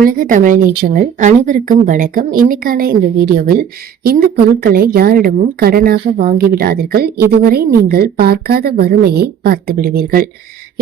உலக தமிழ் நேற்றங்கள் அனைவருக்கும் வணக்கம். இன்னைக்கான இந்த வீடியோவில் இந்த பொருட்களை யாரிடமும் கடனாக வாங்கிவிடாதீர்கள். இதுவரை நீங்கள் பார்க்காத வறுமையை பார்த்து விடுவீர்கள்.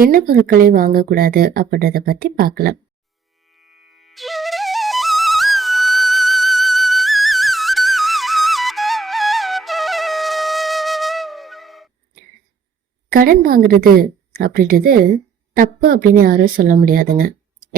என்ன பொருட்களை வாங்கக்கூடாது அப்படின்றத பத்தி பார்க்கலாம். கடன் வாங்குறது அப்படின்றது தப்பு அப்படின்னு யாரும் சொல்ல முடியாதுங்க.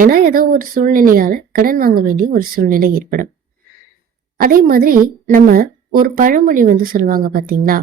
ஏன்னா ஏதோ ஒரு சூழ்நிலையால் கடன் வாங்க வேண்டிய ஒரு சூழ்நிலை ஏற்படும். அதே மாதிரி நம்ம ஒரு பழமொழி வந்து சொல்லுவாங்க பார்த்தீங்களா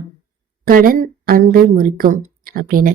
கடன் அன்பை முறிக்கும் அப்படின்னு.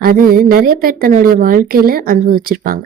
அது நிறைய பேர் தன்னுடைய வாழ்க்கையில அனுபவிச்சிருப்பாங்க.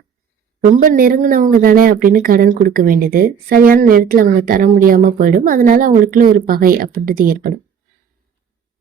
ரொம்ப நெருங்கினவங்க தானே அப்படின்னு கடன் கொடுக்க வேண்டியது. சரியான நேரத்தில் அவங்க தர முடியாமல் போயிடும். அதனால அவங்களுக்குள்ள ஒரு பகை அப்படின்றது ஏற்படும்.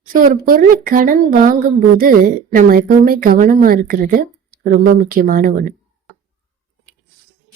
ஸோ ஒரு பொருளை கடன் வாங்கும்போது நம்ம எப்பவுமே கவனமாக இருக்கிறது ரொம்ப முக்கியமான ஒன்று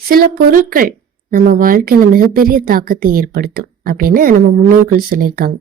சில பொருட்கள் நம்ம வாழ்க்கையில மிகப்பெரிய தாக்கத்தை ஏற்படுத்தும் அப்படின்னு நம்ம முன்னோர்கள் சொல்லியிருக்காங்க.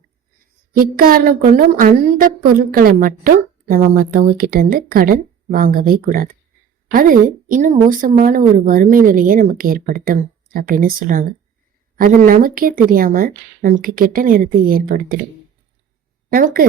எக்காரணம் கொண்டும் அந்த பொருட்களை மட்டும் நம்ம மற்றவங்க கிட்ட இருந்து கடன் வாங்கவே கூடாது. அது இன்னும் மோசமான ஒரு வறுமை நிலையை நமக்கு ஏற்படுத்தும் அப்படின்னு சொல்றாங்க. அது நமக்கே தெரியாம நமக்கு கெட்ட நேரத்தை ஏற்படுத்திடும். நமக்கு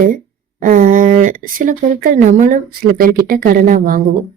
ஆஹ், சில பொருட்கள் நம்மளும் சில பேர்கிட்ட கடனா வாங்குவோம்.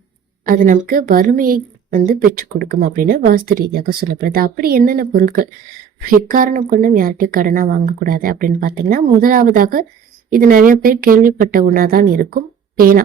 அது நமக்கு வறுமையை வந்து பெற்றுக் கொடுக்கும் அப்படின்னு வாஸ்து ரீதியாக சொல்லப்படுது. அப்படி என்னென்ன பொருட்கள் எக்காரணம் கொண்டும் யார்கிட்டயும் கடனாக வாங்கக்கூடாது அப்படின்னு பார்த்தீங்கன்னா முதலாவதாக இது நிறைய பேர் கேள்விப்பட்ட ஒன்றா தான் இருக்கும் பேனா.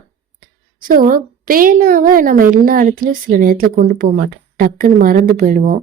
ஸோ பேனாவை நம்ம எல்லா இடத்துலையும் சில நேரத்தில் கொண்டு போக மாட்டோம். டக்குன்னு மறந்து போயிடுவோம்.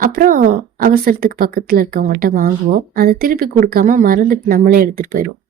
அப்புறம் அவசரத்துக்கு பக்கத்தில் இருக்கவங்கள்ட்ட வாங்குவோம். அதை திருப்பி கொடுக்காம மறந்துட்டு நம்மளே எடுத்துகிட்டு போயிடுவோம்.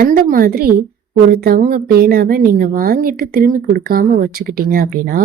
அந்த மாதிரி ஒருத்தவங்க பேனாவை நீங்கள் வாங்கிட்டு திரும்பி கொடுக்காம வச்சுக்கிட்டீங்க அப்படின்னா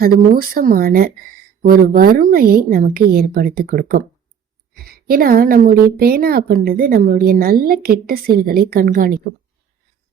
அது மோசமான ஒரு வறுமையை நமக்கு ஏற்படுத்தி கொடுக்கும். ஏன்னா நம்மளுடைய பேனா அப்படின்றது நம்மளுடைய நல்ல கெட்ட செயல்களை கண்காணிக்கும்.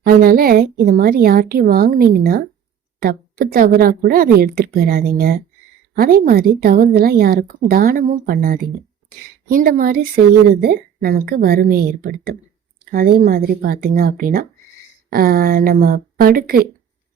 அதனால இந்த மாதிரி யார்கிட்டையும் வாங்குனீங்கன்னா தப்பு தவறாக கூட அதை எடுத்துட்டு போயிடாதீங்க. அதே மாதிரி தவறுதலாக யாருக்கும் தானமும் பண்ணாதீங்க. இந்த மாதிரி செய்கிறது நமக்கு வறுமையை ஏற்படுத்தும். அதே மாதிரி பார்த்தீங்க அப்படின்னா நம்ம படுக்கை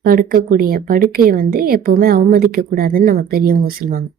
படுக்கக்கூடிய படுக்கையை வந்து எப்போவுமே அவமதிக்க கூடாதுன்னு நம்ம பெரியவங்க சொல்லுவாங்க.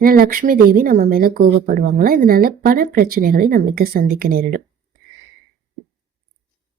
ஏன்னா லக்ஷ்மி தேவி நம்ம மேலே கோவப்படுவாங்களா? இதனால பண பிரச்சனைகளை நமக்கு சந்திக்க நேரிடும்.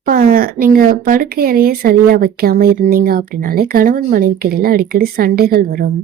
ப நீங்கள் படுக்கை அறையை வைக்காமல் இருந்தீங்க அப்படின்னாலே கணவன் மனைவிக்கிடையில அடிக்கடி சண்டைகள் வரும்.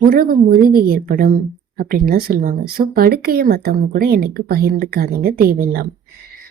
உறவு முறிவு ஏற்படும் அப்படின்லாம் சொல்லுவாங்க. ஸோ படுக்கையை மற்றவங்க கூட என்னைக்கு பகிர்ந்துக்காதீங்க. தேவையில்லாம.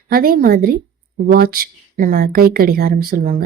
அதே மாதிரி வாட்ச் நம்ம கை கடிகாரம் சொல்லுவாங்க.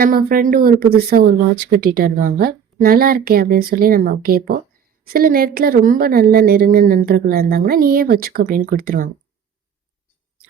நம்ம ஃப்ரெண்டு ஒரு புதுசாக ஒரு வாட்ச் கட்டிட்டு வருவாங்க. நல்லா இருக்கே அப்படின்னு சொல்லி நம்ம கேட்போம். சில நேரத்தில் ரொம்ப நல்ல நெருங்க நண்பர்களாக இருந்தாங்கன்னா நீயே வச்சுக்கோ அப்படின்னு கொடுத்துருவாங்க.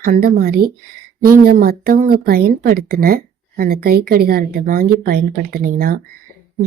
அந்த மாதிரி நீங்கள் மற்றவங்க பயன்படுத்தின அந்த கை கடிகாரத்தை வாங்கி பயன்படுத்துனீங்கன்னா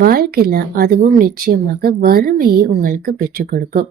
வாழ்க்கையில் அதுவும் நிச்சயமாக வறுமையை உங்களுக்கு பெற்றுக் கொடுக்கும்.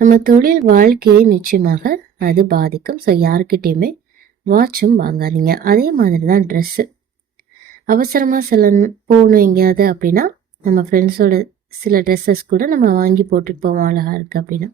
நம்ம தொழில் வாழ்க்கையை நிச்சயமாக அது பாதிக்கும். ஸோ யாருக்கிட்டேயுமே வாட்சும் வாங்காதீங்க. அதே மாதிரி தான் ட்ரெஸ்ஸு அவசரமாக சில போகணும் எங்கேயாவது அப்படின்னா நம்ம ஃப்ரெண்ட்ஸோட சில ட்ரெஸ்ஸஸ் கூட நம்ம வாங்கி போட்டுட்டு போவோம் அழகாக இருக்கு அப்படின்னா.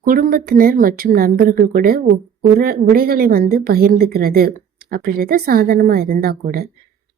குடும்பத்தினர் மற்றும் நண்பர்கள் கூட உ- உர உடைகளை வந்து பகிர்ந்துக்கிறது அப்படின்றது சாதாரணமாக இருந்தால் கூட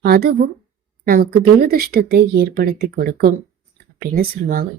அதுவும் நமக்கு துரதிருஷ்டத்தை ஏற்படுத்தி கொடுக்கும் அப்படின்னு சொல்லுவாங்க.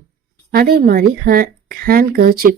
அதே மாதிரி ஹே ஹேண்ட் கர்ச்சிப்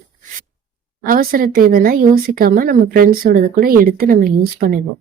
அவசர தேவைன்னா யோசிக்காமல் நம்ம ஃப்ரெண்ட்ஸோடது கூட எடுத்து நம்ம யூஸ் பண்ணிடுவோம்.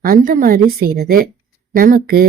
அந்த மாதிரி செய்கிறது நமக்கு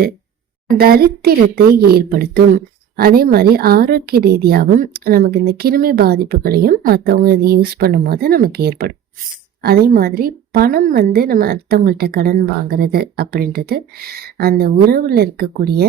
தரித்திரத்தை ஏற்படுத்தும். அதே மாதிரி ஆரோக்கிய ரீதியாகவும் நமக்கு இந்த கிருமி பாதிப்புகளையும் மற்றவங்க இதை யூஸ் பண்ணும்போது நமக்கு ஏற்படும். அதே மாதிரி பணம் வந்து நம்ம மற்றவங்கள்ட்ட கடன் வாங்குறது அப்படின்றது அந்த உறவுல இருக்கக்கூடிய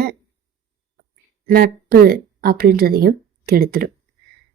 நட்பு அப்படின்றதையும் கெடுத்துடும்.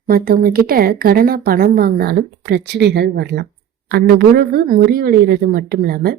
மற்றவங்க கிட்ட கடனா பணம் வாங்கினாலும் பிரச்சனைகள் வரலாம். அந்த உறவு முறிவடைகிறது மட்டும் இல்லாம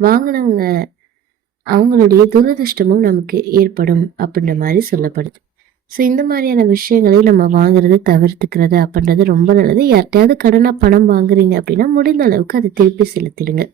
வாங்கினவங்க அவங்களுடைய துரதிருஷ்டமும் நமக்கு ஏற்படும் அப்படின்ற மாதிரி சொல்லப்படுது. ஸோ இந்த மாதிரியான விஷயங்களை நம்ம வாங்குறது தவிர்த்துக்கிறது அப்படின்றது ரொம்ப நல்லது. யார்கிட்டயாவது கடனா பணம் வாங்குறீங்க அப்படின்னா முடிந்த அளவுக்கு அதை திருப்பி செலுத்திடுங்க.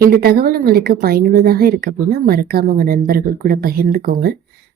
இந்த தகவல் உங்களுக்கு பயனுள்ளதாக இருக்கு அப்படின்னா மறக்காம உங்கள் நண்பர்கள் கூட பகிர்ந்துக்கோங்க.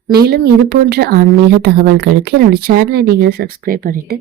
மேலும் இது போன்ற ஆன்மீக தகவல்களுக்கு என்னோட சேனலை நீங்கள் சப்ஸ்கிரைப் பண்ணிட்டு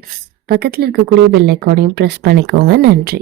பக்கத்தில் இருக்கக்கூடிய பெல் ஐக்கானையும் ப்ரெஸ் பண்ணிக்கோங்க. நன்றி.